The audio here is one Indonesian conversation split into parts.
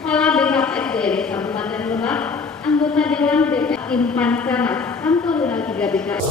Kepala BKPSDM Kabupaten Lebak, anggota Dewan DPR Impan Sana, Kantor Wilayah 3 BKS.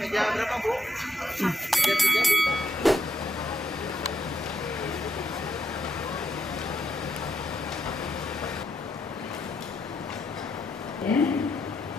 Meja berapa bu?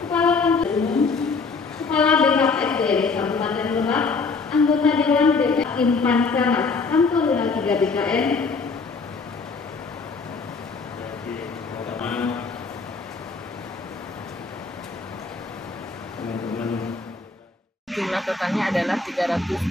Kepala Umum, Kabupaten Lebak, anggota Dewan DPR Impan Wilayah 3 BKN, Jumlah totalnya adalah 370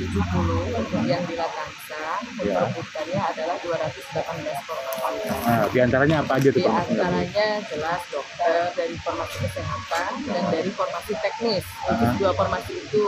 untuk yang di Latansa, Ya. perebutannya adalah 218 formasi. Nah, di antaranya apa aja tuh Di antaranya jelas dokter dari formasi kesehatan dan dari formasi teknis. Untuk Ah. dua formasi itu,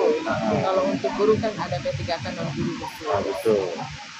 kalau untuk guru kan ada P3K non guru khusus. Betul.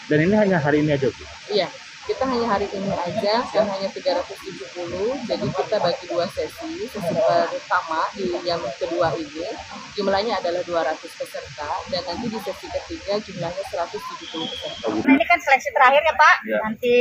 Dan ini hanya hari ini aja Bu? Iya, kita hanya hari ini aja dan hanya 370. Jadi kita bagi dua sesi. Sesi pertama di yang kedua ini jumlahnya adalah 200 peserta dan nanti di sesi ketiga jumlahnya 170 peserta. Nah, ini kan seleksi terakhir ya Pak. Ya. Nanti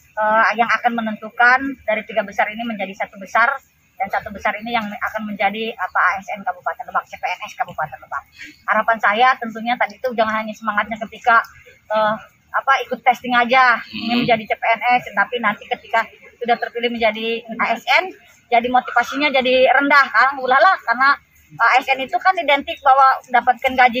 eh, yang akan menentukan dari tiga besar ini menjadi satu besar dan satu besar ini yang akan menjadi apa ASN Kabupaten Lebak, CPNS Kabupaten Lebak. Harapan saya tentunya tadi itu jangan hanya semangatnya ketika eh, apa ikut testing aja ini menjadi CPNS, tapi nanti ketika sudah terpilih menjadi ASN, jadi motivasinya jadi rendah kan, ulala karena ASN itu kan identik bahwa mendapatkan gaji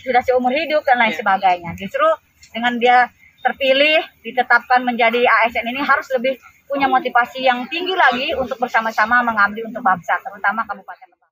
sudah seumur hidup dan lain sebagainya. Justru dengan dia terpilih ditetapkan menjadi ASN ini harus lebih punya motivasi yang tinggi lagi untuk bersama-sama mengabdi untuk bangsa terutama Kabupaten.